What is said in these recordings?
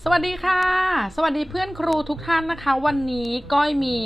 สวัสดีค่ะ สวัสดีเพื่อนครูทุกท่านนะคะ วันนี้ก้อยมี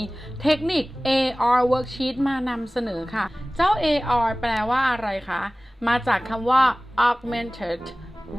เทคนิค AR worksheet มานำเสนอค่ะ เจ้า AR แปลว่าอะไรคะ มาจากคำว่า augmented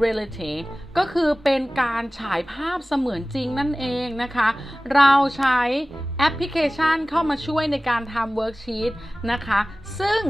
reality ก็คือเป็นการฉายภาพเสมือนจริงนั่นเองนะคะ เราใช้แอปพลิเคชันเข้ามาช่วยในการทำ worksheet นะคะ ซึ่ง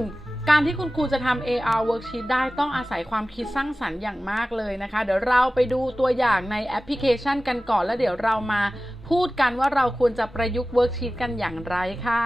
การที่คุณครูจะทำ AR worksheet ได้ต้องอาศัยความคิดสร้างสรรค์อย่างมากเลยนะคะ เดี๋ยวเราไปดูตัวอย่างในแอปพลิเคชันกันก่อนแล้วเดี๋ยวเรามาพูดกันว่าเราควรจะประยุกต์ worksheet กันอย่างไรค่ะ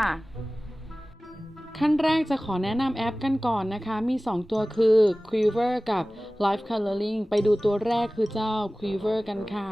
ขั้นแรกจะขอแนะนำแอปกันก่อนนะคะ มี 2 ตัวคือ Quiver กับ Live Coloring ไปดูตัวแรกคือเจ้า Quiver กันค่ะ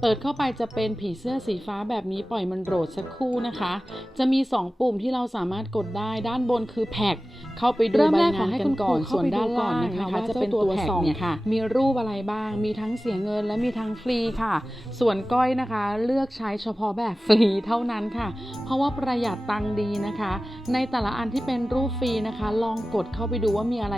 เปิดเข้าไปจะเป็นผีเสื้อสีฟ้าแบบนี้ปล่อยมันโหลดสักครู่นะคะ จะมี 2 ปุ่มที่เราสามารถกดได้ด้านบนคือแพ็กเข้าไปดูเริ่มใบแรกงาขอนให้กัคุนณก่อนครูส่วนเข้าไปด้านดูล่างก่อนนะคะนะคะว่าว่าจะเจ้าเป็นตัวตัวแพ็กแพ็กเนี่เนี่ยยค่ะมีรูปอะไรบ้าง มีทั้งเสียเงินและมีทั้งฟรีค่ะ ส่วนก้อยนะคะ เลือกใช้เฉพาะแบบฟรีเท่านั้นค่ะ เพราะว่าประหยัดตังค์ดีนะคะ ในแต่ละอันที่เป็นรูปฟรีนะคะ ลองกดเข้าไปดูว่ามีอะไร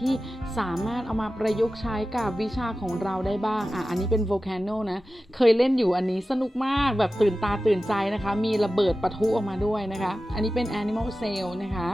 ที่สามารถเอามาประยุกต์ใช้กับวิชาของเราได้บ้างอะอันนี้เป็น volcano นะ เคยเล่นอยู่อันนี้สนุกมากแบบตื่นตาตื่นใจนะคะ มีระเบิดปะทุออกมาด้วยนะคะ อันนี้เป็น animal cell นะคะ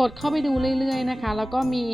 กดเข้าไปดูเรื่อยๆนะคะ แล้วก็มี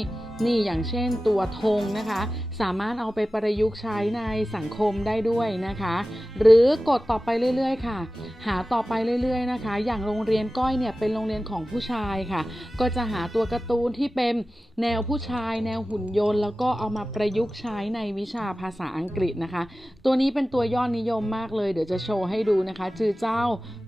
นี่อย่างเช่นตัวธงนะคะ สามารถเอาไปประยุกต์ใช้ในสังคมได้ด้วยนะคะ หรือกดต่อไปเรื่อยๆ ค่ะ หาต่อไปเรื่อยๆนะคะ อย่างโรงเรียนก้อยเนี่ยเป็นโรงเรียนของผู้ชายค่ะ ก็จะหาตัวการ์ตูนที่เป็นแนวผู้ชาย แนวหุ่นยนต์ แล้วก็เอามาประยุกต์ใช้ในวิชาภาษาอังกฤษนะคะ ตัวนี้เป็นตัวยอดนิยมมากเลย เดี๋ยวจะโชว์ให้ดูนะคะจือเจ้า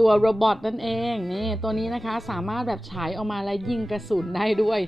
ตัวโรบอทนั่นเองนี่ตัวนี้นะคะสามารถแบบฉายออกมาและยิงกระสุนได้ด้วย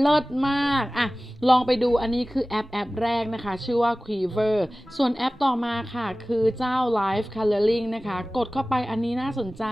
เลิศมากอะลองไปดูอันนี้คือแอปแอปแรกนะคะ ชื่อว่า Quiver ส่วนแอปต่อมาค่ะ คือเจ้า Live Coloring นะคะ กดเข้าไปอันนี้น่าสนใจ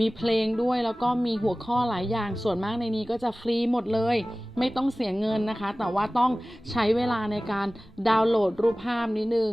มีเพลงด้วยแล้วก็มีหัวข้อหลายอย่างส่วนมากในนี้ก็จะฟรีหมดเลย ไม่ต้องเสียเงินนะคะ แต่ว่าต้องใช้เวลาในการดาวน์โหลดรูปภาพนิดนึง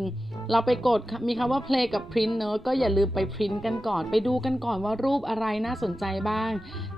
เราไปกดมีคำว่า play กับ print เนอะก็อย่าลืมไป print กันก่อน ไปดูกันก่อนว่ารูปอะไรน่าสนใจบ้าง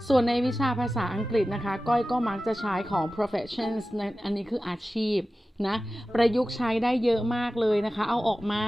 ส่วนในวิชาภาษาอังกฤษนะคะ ก้อยก็มักจะใช้ของ professions ในอันนี้คืออาชีพนะประยุกต์ใช้ได้เยอะมากเลยนะคะ เอาออกมา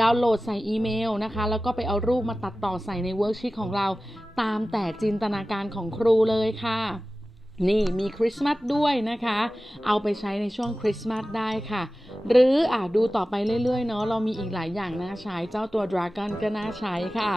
ดาวน์โหลดใส่อีเมลนะคะ แล้วก็ไปเอารูปมาตัดต่อใส่ในเวิร์กชีตของเรา ตามแต่จินตนาการของครูเลยค่ะ นี่มีคริสต์มาสด้วยนะคะ เอาไปใช้ในช่วงคริสต์มาสได้ค่ะ หรืออะดูต่อไปเรื่อยๆเนาะเรามีอีกหลายอย่างน่าใช้เจ้าตัว Dragon ก็น่าใช้ค่ะ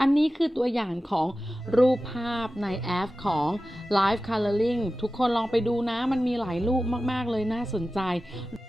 อันนี้คือตัวอย่างของรูปภาพในแอปของ Live Coloring ทุกคนลองไปดูนะ มันมีหลายรูปมากๆเลยน่าสนใจ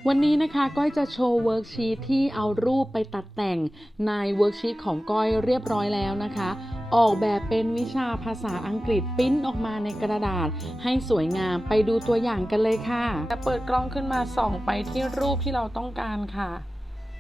วันนี้นะคะก้อยจะโชว์เวิร์กชีตที่เอารูปไปตัดแต่งในเวิร์กชีตของก้อยเรียบร้อยแล้วนะคะออกแบบเป็นวิชาภาษาอังกฤษปริ้นออกมาในกระดาษ ให้สวยงามไปดูตัวอย่างกันเลยค่ะเปิดกล้องขึ้นมาส่องไปที่รูปที่เราต้องการค่ะ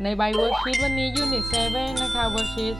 ในใบเวิร์กชีตวันนี้ Unit 7นะคะเวิร์กชีต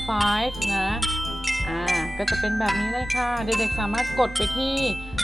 5 นะ อ่า ก็จะเป็นแบบนี้เลยค่ะ เด็กๆสามารถกดไปที่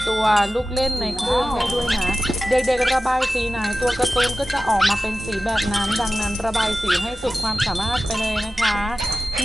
ตัวลูกเล่นในเครื่องได้ด้วยนะ เด็กๆระบายสีไหนตัวการ์ตูนก็จะออกมาเป็นสีแบบนั้น ดังนั้นระบายสีให้สุดความสามารถไปเลยนะคะ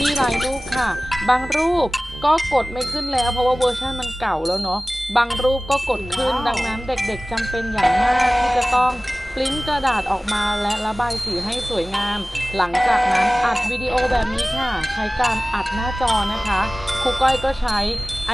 มีหลายรูปค่ะ บางรูปก็กดไม่ขึ้นแล้ว เพราะว่าเวอร์ชันมันเก่าแล้วเนาะ บางรูปก็กดขึ้น ดังนั้นเด็กๆจำเป็นอย่างมากที่จะต้องปริ้นกระดาษออกมาและระบายสีให้สวยงาม หลังจากนั้นอัดวิดีโอแบบนี้ค่ะ ใช้การอัดหน้าจอนะคะครูก้อยก็ใช้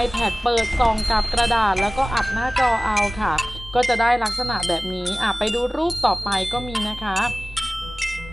iPad เปิดส่องกับกระดาษ แล้วก็อัดหน้าจอเอาค่ะ ก็จะได้ลักษณะแบบนี้อะไปดูรูปต่อไปก็มีนะคะ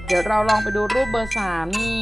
เดี๋ยวเราลองไปดูรูปเบอร์3นี่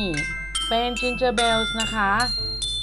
เป็น Ginger Bells นะคะ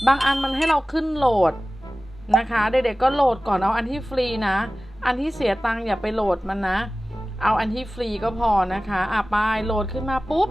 บางอันมันให้เราขึ้นโหลดนะคะ เด็กๆก็โหลดก่อนเอาอันที่ฟรีนะ อันที่เสียตังค์อย่าไปโหลดมันนะ เอาอันที่ฟรีก็พอนะคะอะไปโหลดขึ้นมาปุ๊บ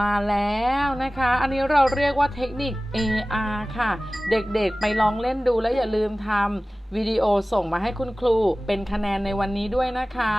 มาแล้วนะคะ อันนี้เราเรียกว่าเทคนิค AR ค่ะ เด็กๆไปลองเล่นดูแล้วอย่าลืมทำวิดีโอส่งมาให้คุณครูเป็นคะแนนในวันนี้ด้วยนะคะ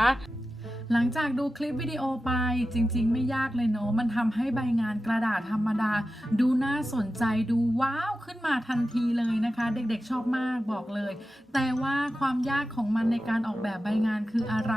หลังจากดูคลิปวิดีโอไปจริง ๆ ไม่ยากเลยเนาะมันทำให้ใบงานกระดาษธรรมดา ดูน่าสนใจดูว้าวขึ้นมาทันทีเลยนะคะ เด็กๆชอบมากบอกเลย แต่ว่าความยากของมันในการออกแบบใบงานคืออะไร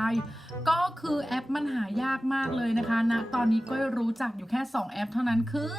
ก็คือแอปมันหายากมากเลยนะคะณนะตอนนี้ก็รู้จักอยู่แค่ 2 แอปเท่านั้นคือ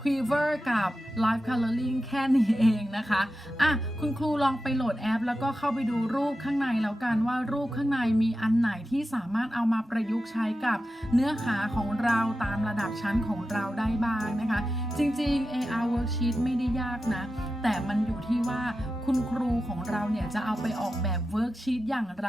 Quiver กับ Live Coloring แค่นี้เองนะคะอะคุณครูลองไปโหลดแอป แล้วก็เข้าไปดูรูปข้างในแล้วกันว่ารูปข้างในมีอันไหนที่สามารถเอามาประยุกต์ใช้กับเนื้อหาของเราตามระดับชั้นของเราได้บ้างนะคะ จริง ๆ AR worksheet ไม่ได้ยากนะ แต่มันอยู่ที่ว่าคุณครูของเราเนี่ยจะเอาไปออกแบบเวิร์กชีตอย่างไร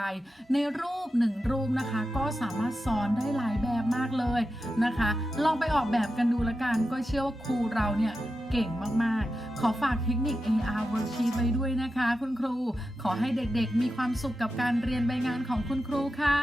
ในรูปหนึ่งรูปนะคะ ก็สามารถสอนได้หลายแบบมากเลยนะคะ ลองไปออกแบบกันดูละกันก็เชื่อว่าครูเราเนี่ยเก่งมาก ๆ ขอฝากเทคนิค AR worksheet ไว้ด้วยนะคะ คุณครู ขอให้เด็กๆ มีความสุขกับการเรียนใบงานของคุณครูค่ะ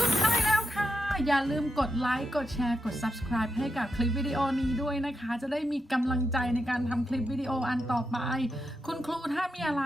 สุดท้ายแล้วค่ะ อย่าลืมกดไลค์ กดแชร์ กด subscribe ให้กับคลิปวิดีโอนี้ด้วยนะคะ จะได้มีกำลังใจในการทำคลิปวิดีโออันต่อไป คุณครูถ้ามีอะไร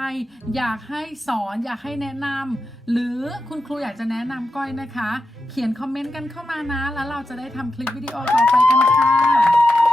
อยากให้สอนอยากให้แนะนำหรือคุณครูอยากจะแนะนำก้อยนะคะ เขียนคอมเมนต์กันเข้ามานะ แล้วเราจะได้ทำคลิปวิดีโอต่อไปกันค่ะ